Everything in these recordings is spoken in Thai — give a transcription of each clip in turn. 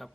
ครับ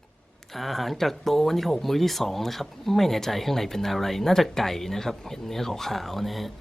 อาหารจากโตวันที่หกมื้อที่สองนะครับ ไม่แน่ใจข้างในเป็นอะไร น่าจะไก่นะครับเห็นเนื้อขาวๆนะฮะ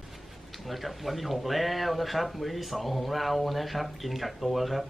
แล้วกับวันที่หกแล้วนะครับ มื้อที่สองของเรานะครับ กินกักตัวครับ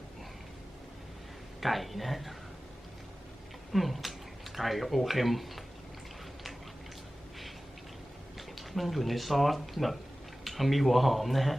ไก่นะฮะไก่กับโอเค็ม มันอยู่ในซอสแบบมีหัวหอมนะฮะ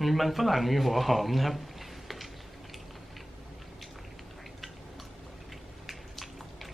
มีมันฝรั่งมีหัวหอมนะครับ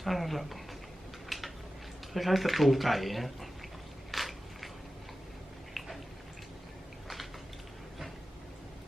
ถ้าแบบคล้ายๆสตูไก่นะ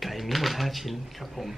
ไก่มีหมดห้าชิ้นครับผม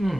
อืม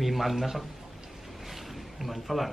มีมันนะครับ มันฝรั่ง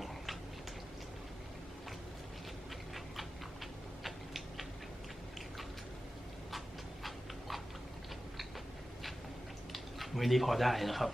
มื้อนี้พอได้นะครับ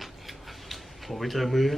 ผมไปเจอมื้อ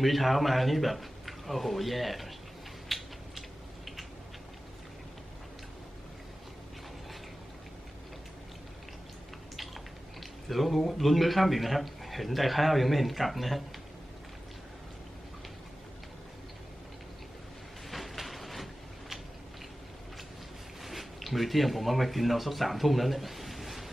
มื้อเช้ามานี่แบบ โอ้โห แย่เดี๋ยวต้องรู้ลุ้นมื้อข้ามอีกนะครับ เห็นแต่ข้าวยังไม่เห็นกลับนะฮะมื้อเที่ยงผมว่ามากินเราสักสามทุ่มแล้วเนี่ย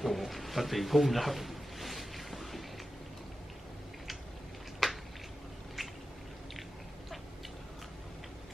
โอ้โหปกติทุ่มนะครับ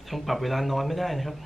ต้องปรับเวลานอนไม่ได้นะครับ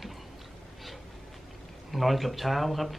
นอนกับเช้าครับ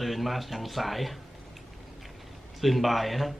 ตื่นมาอย่างสาย ตื่นบ่ายนะครับ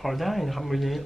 พอได้นะครับวันนี้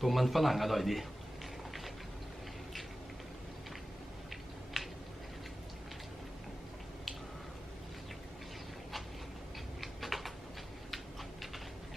ตัวมันฝรั่งอร่อยดี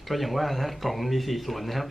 ก็อย่างว่านะฮะกล่องมีสี่ส่วนนะครับ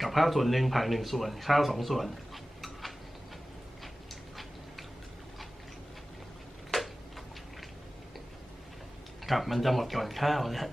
กับข้าวส่วนหนึ่งผักหนึ่งส่วน ข้าวสองส่วน กับมันจะหมดก่อนข้าวนะฮะ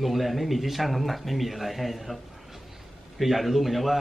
โรงแรมไม่มีที่ชั่งน้ำหนักไม่มีอะไรให้นะครับ คืออยากจะรู้เหมือนกันว่า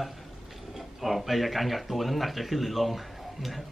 ออกไปจากการกักตัวน้ำหนักจะขึ้นหรือลงนะครับ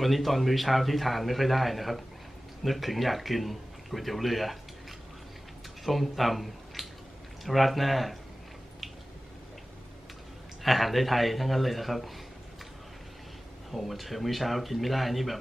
วันนี้ตอนมื้อเช้าที่ทานไม่ค่อยได้นะครับ นึกถึงอยากกินก๋วยเตี๋ยวเรือ ส้มตำราดหน้า อาหารไทยๆทั้งนั้นเลยนะครับโอ้โหเจอมื้อเช้ากินไม่ได้นี่แบบ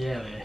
แย่เลย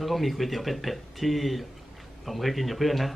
แล้วก็มีก๋วยเตี๋ยวเผ็ดๆที่ผมเคยกินกับเพื่อนนะ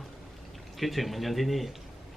คิดถึงเหมือนกันที่นี่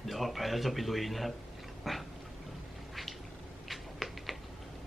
เดี๋ยวออกไปแล้วจะไปลุยนะครับ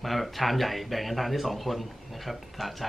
มาแบบชามใหญ่แบ่งกันทานได้สองคนนะครับสาใจ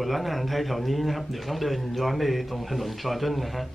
วนร้านอาหารไทยแถวนี้นะครับ เดี๋ยวต้องเดินย้อนไปตรงถนนจอร์แดนนะฮะ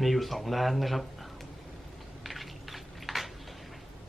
มีอยู่สองร้านนะครับ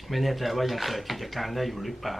ไม่แน่ใจว่ายังเปิดกิจการได้อยู่หรือเปล่า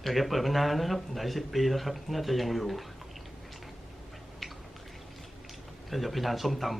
แต่แกเปิดมานานนะครับ หลายสิบปีแล้วครับ น่าจะยังอยู่ก็เดี๋ยวไปทานส้มตำ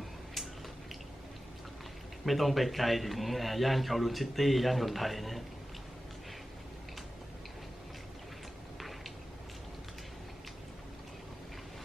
ไม่ต้องไปไกลถึงย่านคารุนซิตี้ ย่านคนไทยนะฮะ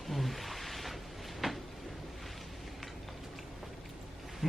อืมอ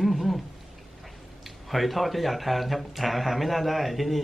ืมอืม หอยทอดก็อยากทานครับ หาหาไม่น่าได้ที่นี่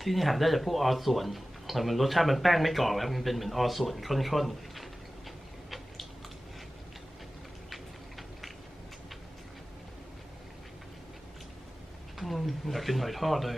ที่นี่หาได้จากพวกออส่วนแต่มันรสชาติมันแป้งไม่กรอบครับมันเป็นเหมือนออส่วนข้นๆอยากกินหอยทอดเลย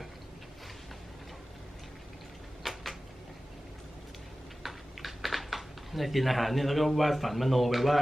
เนี่ยกินอาหารเนี่ยแล้วก็วาดฝันมโนไปว่า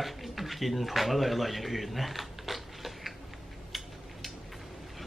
กินของอร่อยอร่อยอย่างอื่นนะ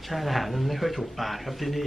ชาติอาหารมันไม่ค่อยถูกปากครับที่นี่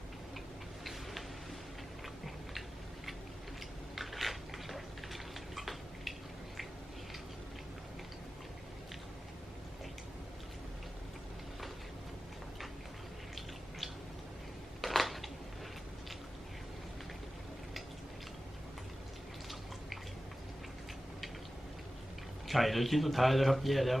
ไก่เหลือชิ้นสุดท้ายแล้วครับแย่แล้ว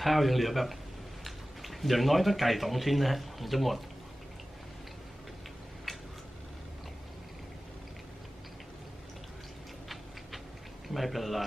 ข้าวยังเหลือแบบ อย่างน้อยต้องไก่สองชิ้นนะฮะถึงจะหมด ไม่เป็นไร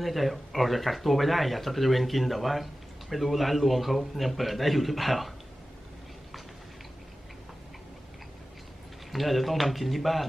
ไม่แน่ใจออกจากกักตัวไปได้ อยากจะไปเวนกินแต่ว่า ไม่รู้ร้านรวงเขายังเปิดได้อยู่หรือเปล่าเนี่ยจะต้องทำกินที่บ้าน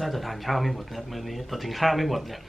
น่าจะทานข้าวไม่หมดนะมื้อนี้แต่ถึงข้าวไม่หมดเนี่ย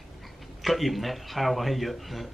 ก็อิ่มนะข้าวก็ให้เยอะนะ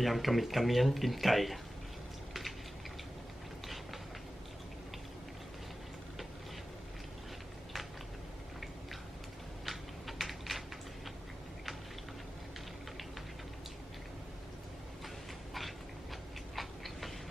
พยายามกระมิดกระเมี้ยนกินไก่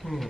อืม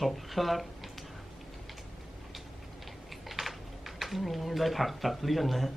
จบครับได้ผักตัดเลี่ยนนะฮะ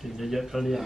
กินเยอะๆก็เลี่ยน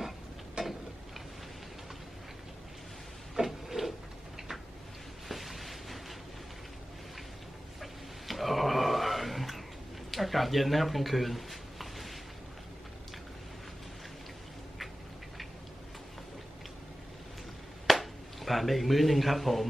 อ่าอากาศเย็นนะครับกลางคืน ผ่านไปอีกมื้อหนึ่งครับผม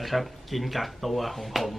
นะครับ กินกักตัวของผม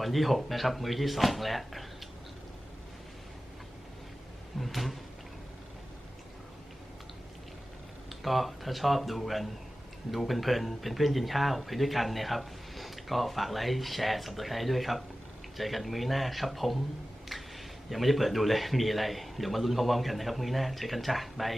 วันที่หกนะครับ มื้อที่สองแล้วก็ถ้าชอบดูกัน ดูเพลินๆเป็นเพื่อนกินข้าวไปด้วยกันเนะครับ ก็ฝากไลค์แชร์สับสไครด้วยครับ เจอกันมื้อหน้าครับผม ยังไม่ได้เปิดดูเลยมีอะไร เดี๋ยวมาลุ้นพร้อมๆกันนะครับ มื้อหน้าเจอกันจ้าบาย